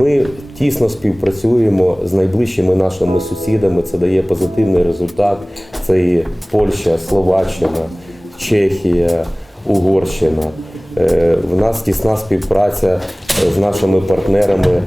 Ми тісно співпрацюємо з найближчими нашими сусідами. Це дає позитивний результат. Це і Польща, Словаччина, Чехія, Угорщина. Е, В нас тісна співпраця е, з нашими партнерами,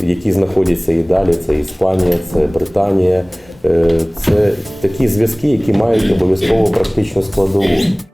які знаходяться і далі. Це Іспанія, це Британія. Е, Це такі зв'язки, які мають обов'язково практичну складову.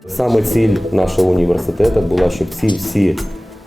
Саме ціль нашого університету була, щоб ці всі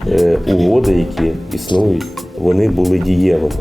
е, угоди, які існують, вони були дієвими.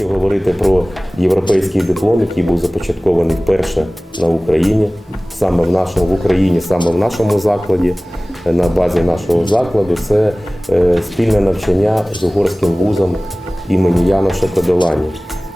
Якщо говорити про європейський диплом, який був започаткований вперше на Україні, саме в нашому в Україні, саме в нашому закладі, е, на базі нашого закладу, це е, спільне навчання з угорським вузом імені Яноша Кадолані.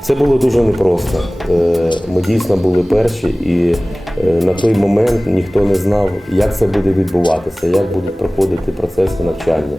Це було дуже непросто. Е, Ми дійсно були перші, і на той момент ніхто не знав, як це буде відбуватися, як будуть проходити процеси навчання.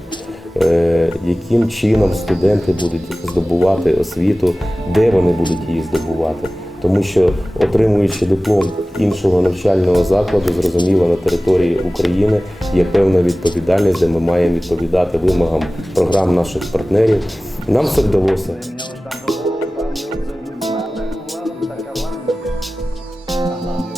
Е, яким чином студенти будуть здобувати освіту, де вони будуть її здобувати. Тому що отримуючи диплом іншого навчального закладу, зрозуміло, на території України є певна відповідальність, де ми маємо відповідати вимогам програм наших партнерів. Нам це вдалося.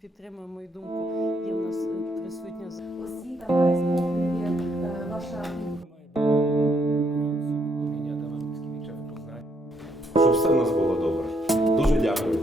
Підтримує мою думку. Є в нас е, присутня Освіта є е, ваша Щоб все в нас було добре. Дуже дякую.